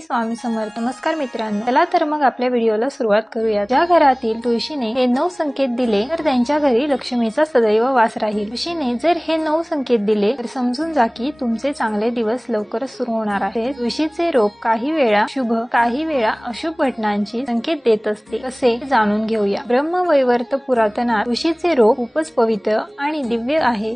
स्वामी समर्थ. नमस्कार मित्रांनो. चला तर मग आपल्या व्हिडिओला सुरुवात करूया ज्या घरातील तुळशीने हे नऊ संकेत दिले तर त्यांच्या घरी लक्ष्मीचा सदैव वास राहील. तुळशीने जर हे नऊ संकेत दिले तर समजून जा की तुमचे चांगले दिवस लवकरच सुरू होणार आहे तुळशीचे रोप काही वेळा शुभ काही वेळा अशुभ घटनांची संकेत देत असते. असे जाणून घेऊया. ब्रह्मवैवर्त पुरातनात तुळशीचे रोप खूपच पवित्र आणि दिव्य आहे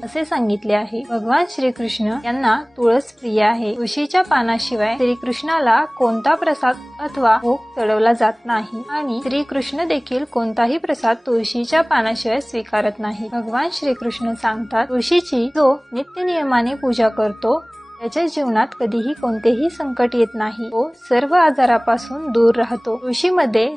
असे सांगितले आहे. भगवान श्रीकृष्ण यांना तुळस प्रिय आहे. तुळशीच्या पानाशिवाय श्रीकृष्णाला कोणता प्रसाद अथवा भोग चढवला जात नाही. आणि श्रीकृष्ण देखील कोणताही प्रसाद तुळशीच्या पानाशिवाय स्वीकारत नाही भगवान श्रीकृष्ण सांगतात तुळशीची जो नित्य नियमाने पूजा करतो त्याच्या जीवनात कधीही कोणतेही संकट येत नाही. तो सर्व आजारापासून दूर राहतो. ऋषीमध्ये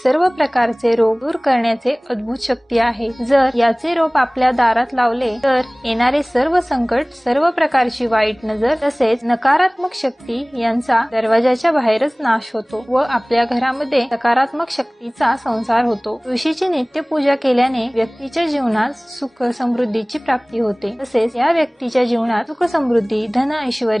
सर्व प्रकारचे रोग दूर करण्याचे अद्भुत शक्ती आहे. जर याचे रोप आपल्या दारात लावले तर येणारे सर्व संकट सर्व प्रकारची वाईट नजर तसेच नकारात्मक शक्ती यांचा दरवाजाच्या बाहेरच नाश होतो व आपल्या घरामध्ये सकारात्मक शक्तीचा संसार होतो. ऋषीची नित्य पूजा केल्याने व्यक्तीच्या जीवनात सुख समृद्धीची प्राप्ती होते. तसेच या व्यक्तीच्या जीवनात सुख समृद्धी धन ऐश्वर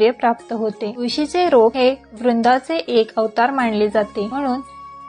प्राप्त होते. तुळशीचे रोप हे वृंदाचे एक अवतार मानले जाते. म्हणून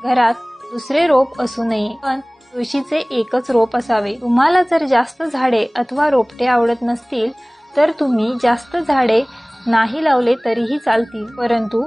घरात दुसरे रोप असू नये. पण तुळशीचे एकच रोप असावे. तुम्हाला जर जास्त झाडे अथवा रोपटे आवडत नसतील तर तुम्ही जास्त झाडे नाही लावले तरीही चालतील. परंतु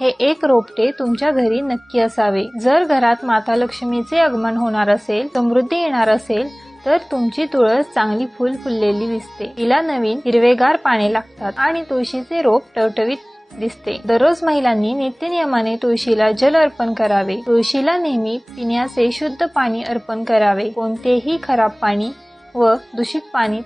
हे एक रोपटे तुमच्या घरी नक्की असावे. जर घरात माता लक्ष्मीचे आगमन होणार असेल समृद्धी येणार असेल तर तुमची तुळस चांगली फुल फुललेली दिसते. तिला नवीन हिरवेगार पाने लागतात आणि तुळशीचे रोप टवटवीत दिसते. दररोज महिलांनी नित्यनियमाने तुळशीला जल अर्पण करावे. तुळशीला नेहमी पिण्याचे शुद्ध पाणी अर्पण करावे. कोणतेही खराब पाणी व दूषित पाणी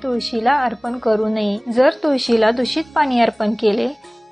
तुळशीला अर्पण करू नये. जर तुळशीला दूषित पाणी अर्पण केले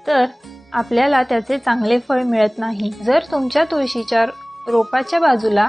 तर आपल्याला त्याचे चांगले फळ मिळत नाही. जर तुमच्या तुळशीच्या रोपाच्या बाजूला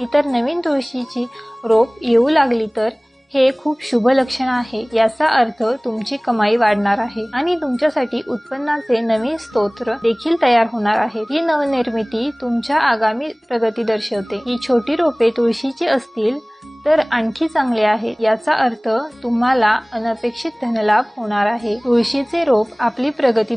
इतर नवीन तुळशीची रोप येऊ लागली तर हे खूप शुभ लक्षण आहे याचा अर्थ तुमची कमाई वाढणार आहे आणि तुमच्यासाठी उत्पन्नाचे नवीन स्तोत्र देखील तयार होणार आहे. ही नवनिर्मिती तुमच्या आगामी प्रगती दर्शवते. ही छोटी रोपे तुळशीची असतील तर आणखी चांगले आहे याचा अर्थ तुम्हाला अनपेक्षित धनलाभ होणार आहे. तुळशीचे रोप आपली प्रगती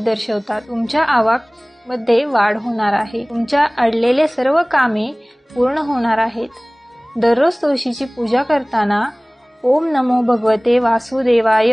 दर्शवतात. तुमच्या आवाक मध्ये वाढ होणार आहे. तुमच्या अडलेले सर्व कामे पूर्ण होणार आहेत. दररोज तुळशीची पूजा करताना ओम नमो भगवते वासुदेवाय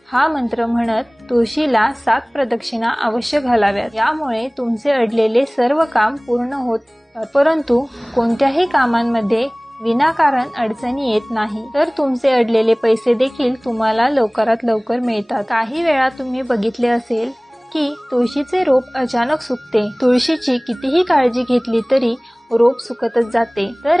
हा मंत्र म्हणत तुळशीला सात प्रदक्षिणा अवश्य घालाव्यात. यामुळे तुमचे अडलेले सर्व काम पूर्ण होत परंतु कोणत्याही कामांमध्ये विनाकारण अडचणी येत नाही. तर तुमचे अडलेले पैसे देखील तुम्हाला लवकरात लवकर मिळतात. काही वेळा तुम्ही बघितले असेल की तुळशीचे रोप अचानक सुकते. तुळशीची कितीही काळजी घेतली तरी रोप सुकतच जाते. तर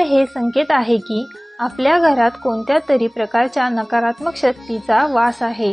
हे संकेत आहे की आपल्या घरात कोणत्या तरी प्रकारच्या नकारात्मक शक्तीचा वास आहे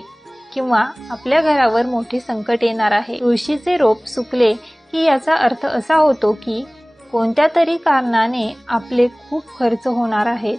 किंवा आपल्या घरावर मोठे संकट येणार आहे. तुळशीचे रोप सुकले की याचा अर्थ असा होतो की कोणत्या तरी कारणाने आपले खूप खर्च होणार आहेत.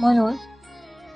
म्हणून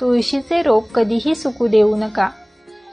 तुळशीचे रोप कधीही सुकू देऊ नका.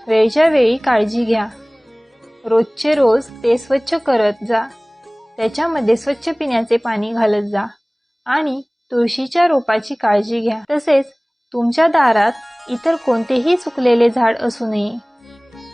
वेळच्या वेळी काळजी घ्या. रोजचे रोज ते स्वच्छ करत जा. त्याच्यामध्ये स्वच्छ पिण्याचे पाणी घालत जा. आणि तुळशीच्या रोपाची काळजी घ्या. तसेच तुमच्या दारात इतर कोणतेही सुकलेले झाड असू नये.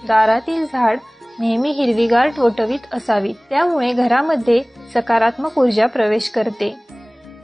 दारातील झाड नेहमी हिरवीगार टोटवीत असावीत. त्यामुळे घरामध्ये सकारात्मक ऊर्जा प्रवेश करते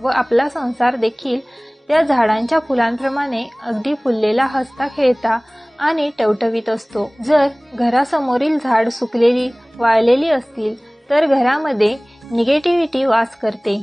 व आपला संसार देखील त्या झाडांच्या फुलांप्रमाणे अगदी फुललेला हसता खेळता आणि टवटवीत असतो. जर घरासमोरील झाड सुकलेली वाळलेली असतील तर घरामध्ये निगेटिव्हिटी वास करते.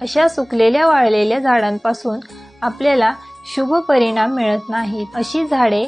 अशा सुकलेल्या वाळलेल्या झाडांपासून आपल्याला शुभ परिणाम मिळत नाहीत. अशी झाडे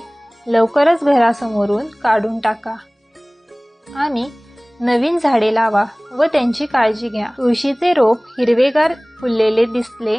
लवकरच घरासमोरून काढून टाका आणि नवीन झाडे लावा व त्यांची काळजी घ्या. तुळशीचे रोप हिरवेगार फुललेले दिसले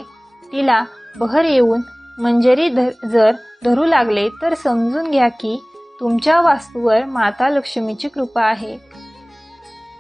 तिला बहर येऊन मंजरी धर जर धरू लागले तर समजून घ्या की तुमच्या वास्तूवर माता लक्ष्मीची कृपा आहे.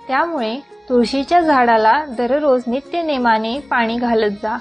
त्यामुळे तुळशीच्या झाडाला दररोज नित्य नेमाने पाणी घालत जा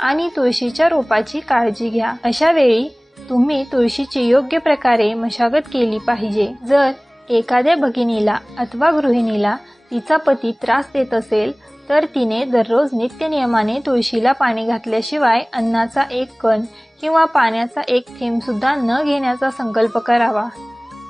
आणि तुळशीच्या रोपाची काळजी घ्या. अशा वेळी तुम्ही तुळशीची योग्य प्रकारे मशागत केली पाहिजे. जर एखाद्या भगिनीला अथवा गृहिणीला तिचा पती त्रास देत असेल तर तिने दररोज नित्यनियमाने तुळशीला पाणी घातल्याशिवाय अन्नाचा एक कण किंवा पाण्याचा एक थेंब सुद्धा न घेण्याचा संकल्प करावा.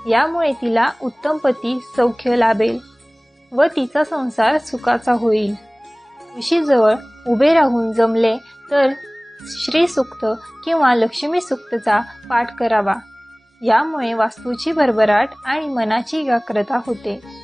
यामुळे तिला उत्तम पती सौख्य लाभेल व तिचा संसार सुखाचा होईल. तुळशीजवळ उभे राहून जमले तर श्री सुक्त किंवा लक्ष्मी सुक्तचा पाठ करावा. यामुळे वास्तूची भरभराट आणि मनाची एकाग्रता होते.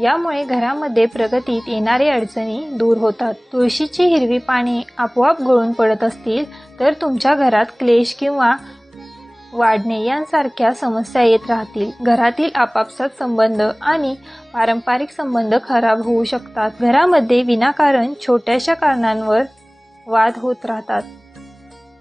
यामुळे घरामध्ये प्रगतीत येणारे अडचणी दूर होतात. तुळशीची हिरवी पाने आपोआप गळून पडत असतील तर तुमच्या घरात क्लेश किंवा वाढणे यांसारख्या समस्या येत राहतील. घरातील आपापसात संबंध आणि पारंपरिक संबंध खराब होऊ शकतात. घरामध्ये विनाकारण छोट्याशा कारणांवर वाद होत राहतात.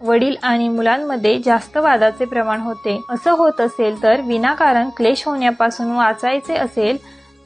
वडील आणि मुलांमध्ये जास्त वादाचे प्रमाण होते. असं होत असेल तर विनाकारण क्लेश होण्यापासून वाचायचे असेल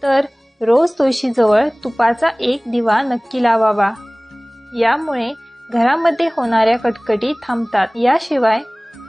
तर रोज तुळशीजवळ तुपाचा एक दिवा नक्की लावावा. यामुळे घरामध्ये होणाऱ्या कटकटी थांबतात. याशिवाय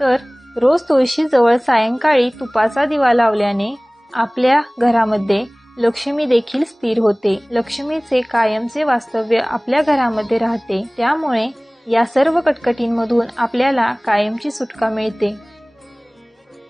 तर रोज तुळशीजवळ सायंकाळी तुपाचा दिवा लावल्याने आपल्या घरामध्ये लक्ष्मी देखील स्थिर होते. लक्ष्मीचे कायमचे वास्तव्य आपल्या घरामध्ये राहते. त्यामुळे या सर्व कटकटींमधून आपल्याला कायमची सुटका मिळते.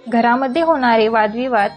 घरामध्ये होणारे वादविवाद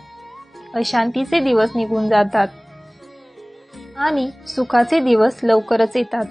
अशांतीचे दिवस निघून जातात. आणि सुखाचे दिवस लवकरच येतात.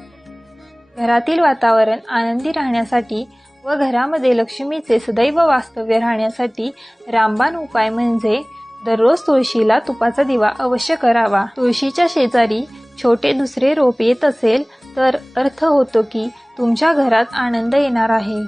घरातील वातावरण आनंदी राहण्यासाठी व घरामध्ये लक्ष्मीचे सदैव वास्तव्य राहण्यासाठी रामबाण उपाय म्हणजे दररोज तुळशीला तुपाचा दिवा अवश्य करावा. तुळशीच्या शेजारी छोटे दुसरे रोप येत असेल तर अर्थ होतो की तुमच्या घरात आनंद येणार आहे.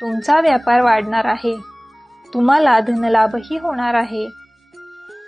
तुमचा व्यापार वाढणार आहे. तुम्हाला धनलाभही होणार आहे.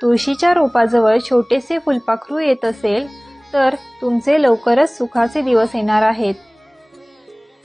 तुळशीच्या रोपाजवळ छोटेसे फुलपाखरू येत असेल तर तुमचे लवकरच सुखाचे दिवस येणार आहेत.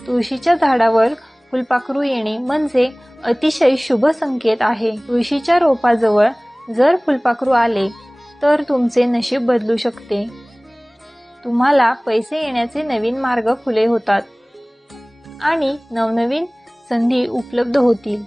तुळशीच्या झाडावर फुलपाखरू येणे म्हणजे अतिशय शुभ संकेत आहे. तुळशीच्या रोपाजवळ जर फुलपाखरू आले तर तुमचे नशीब बदलू शकते. तुम्हाला पैसे येण्याचे नवीन मार्ग खुले होतात आणि नवनवीन संधी उपलब्ध होतील.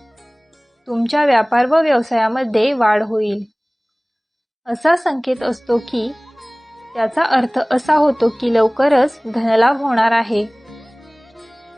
तुमच्या व्यापार व व्यवसायामध्ये वाढ होईल. असा संकेत असतो की त्याचा अर्थ असा होतो की लवकरच धनलाभ होणार आहे.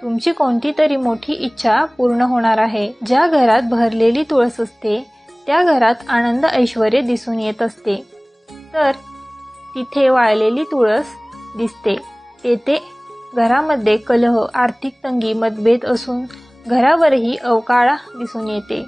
तुमची कोणती तरी मोठी इच्छा पूर्ण होणार आहे. ज्या घरात भरलेली तुळस असते त्या घरात आनंद ऐश्वर दिसून येत असते. तर तिथे वाळलेली तुळस दिसते. तेथे घरामध्ये कलह आर्थिक तंगी मतभेद असून घरावरही अवकाळा दिसून येते.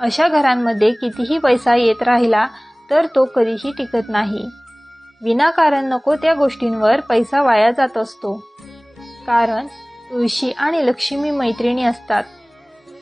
अशा घरांमध्ये कितीही पैसा येत राहिला तर तो कधीही टिकत नाही. विनाकारण नको त्या गोष्टींवर पैसा वाया जात असतो. कारण तुळशी आणि लक्ष्मी मैत्रिणी असतात.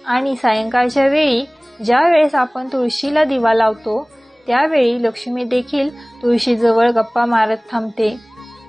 आणि सायंकाळच्या वेळी ज्या वेळेस आपण तुळशीला दिवा लावतो त्यावेळी लक्ष्मी देखील तुळशीजवळ गप्पा मारत थांबते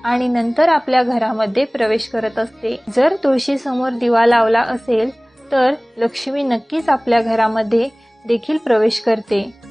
आणि नंतर आपल्या घरामध्ये प्रवेश करत असते. जर तुळशी समोर दिवा लावला असेल तर लक्ष्मी नक्कीच आपल्या घरामध्ये देखील प्रवेश करते.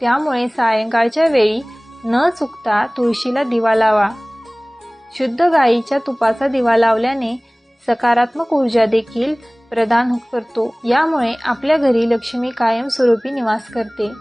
त्यामुळे सायंकाळच्या वेळी न चुकता तुळशीला दिवा लावा. शुद्ध गाईच्या तुपाचा दिवा लावल्याने सकारात्मक ऊर्जा देखील प्रदान करतो. यामुळे आपल्या घरी लक्ष्मी कायमस्वरूपी निवास करते.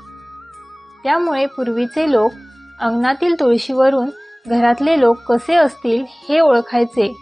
त्यामुळे पूर्वीचे लोक अंगणातील तुळशीवरून घरातले लोक कसे असतील हे ओळखायचे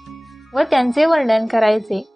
व त्यांचे वर्णन करायचे.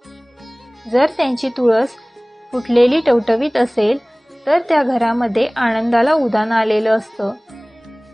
जर त्यांची तुळस फुटलेली टवटवीत असेल तर त्या घरामध्ये आनंदाला उदान आलेलं असतं.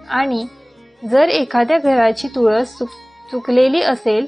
आणि जर एखाद्या घराची तुळस चुक चुकलेली असेल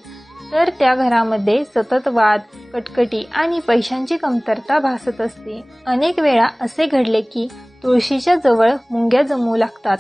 तर त्या घरामध्ये सतत वाद कटकटी आणि पैशांची कमतरता भासत असते. अनेक वेळा असे घडले की तुळशीच्या जवळ मुंग्या जमू लागतात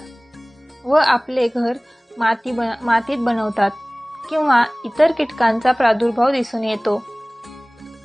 व आपले घर माती बन मातीत बनवतात किंवा इतर कीटकांचा प्रादुर्भाव दिसून येतो.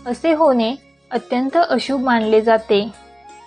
असे होणे अत्यंत अशुभ मानले जाते.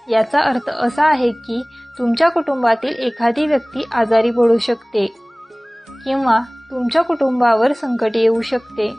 याचा अर्थ असा आहे की तुमच्या कुटुंबातील एखादी व्यक्ती आजारी पडू शकते किंवा तुमच्या कुटुंबावर संकट येऊ शकते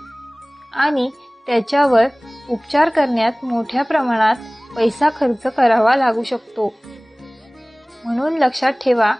आणि त्याच्यावर उपचार करण्यात मोठ्या प्रमाणात पैसा खर्च करावा लागू शकतो. म्हणून लक्षात ठेवा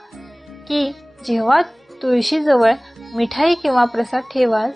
की जेव्हा तुळशीजवळ मिठाई किंवा प्रसाद ठेवाल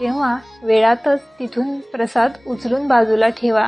तेव्हा वेळातच तिथून प्रसाद उचलून बाजूला ठेवा.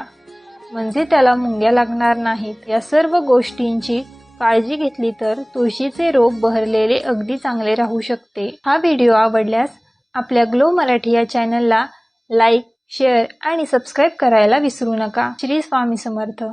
म्हणजे त्याला मुंग्या लागणार नाहीत. या सर्व गोष्टींची काळजी घेतली तर तुळशीचे रोप बहरलेले अगदी चांगले राहू शकते. हा व्हिडिओ आवडल्यास आपल्या ग्लो मराठी या चॅनलला लाईक शेअर आणि सबस्क्राईब करायला विसरू नका. श्री स्वामी समर्थ.